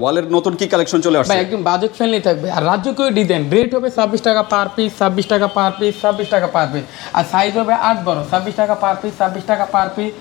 ওয়ালের নতুন কি কালেকশন চলে আসছে? একদম বাজেট ফ্রেন্ডলি থাকবে। আর রাজ্যকেও ডিজাইন রেট হবে ছাব্বিশ টাকা পার পিস ছাব্বিশ টাকা পার পিস ছাব্বিশ টাকা পার পিস আর সাইজ হবে আট বড়, ছাব্বিশ টাকা পার পিস ছাব্বিশ টাকা পার পিস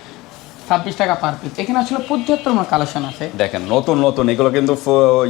ছাব্বিশ টাকা পার পিস এখানে আসলে পঁচাত্তর কালেকশন আছে। দেখেন নতুন নতুন এগুলো কিন্তু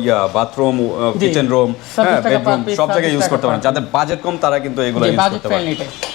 ইয়া বাথরুম কিচেন রুম বেডরুম সব জায়গায় ইউজ করতে পারেন। যাদের বাজেট কম তারা কিন্তু এগুলো ইউজ করতে পারেন।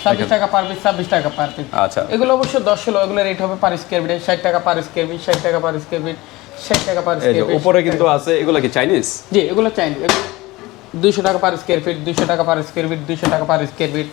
ছাব্বিশ টাকা পার পিস ছাব্বিশ টাকা পার পিস আচ্ছা। এগুলো অবশ্য দশ ষোলো এগুলো রেট হবে পার স্কোয়ার ফিটে ষাট টাকা পার স্কোয়ার ফিট ষাট টাকা পার স্কোয়ার ফিট ষাট টাকা পার স্কোয়ার ফিট উপরে কিন্তু আছে এগুলো কি চাইনিজ জি এগুলো চাই দুইশো টাকা পার স্কোয়ার ফিট দুইশো টাকা পার স্কোয়ার ফিট দুইশো টাকা পার স্কোয়ার ফিট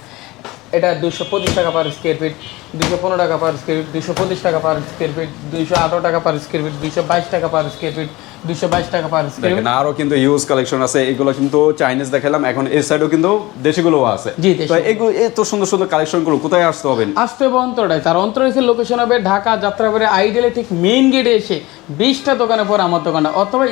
এটা দুইশো পঁচিশ টাকা পার স্কোয়ার ফিট দুইশো পনেরো টাকা পার স্কোয়ার ফিট দুইশো পঁচিশ টাকা পার স্কোয়ার ফিট দুইশো আঠারো টাকা পার স্কোয়ার ফিট দুইশো বাইশ টাকা পার স্কোয়ার ফিট দুইশো বাইশ টাকা পার স্কোয়ার দেখেন আরও কিন্তু ইউজ কালেকশন আছে এগুলো কিন্তু চাইনিজ দেখালাম এখন এই সাইডেও কিন্তু দেশিগুলো আছে। জি, তো এগুলো এত সুন্দর সুন্দর কালেকশনগুলো কোথায় আসতে হবে? আসতে হবে অন্তরটায় তার অন্তর এসে লোকেশন হবে ঢাকা যাত্রাবাড়ি আইডিয়ালে ঠিক মেইন গেটে এসে বিশটা দোকানে পর আমার দোকানটা অথবা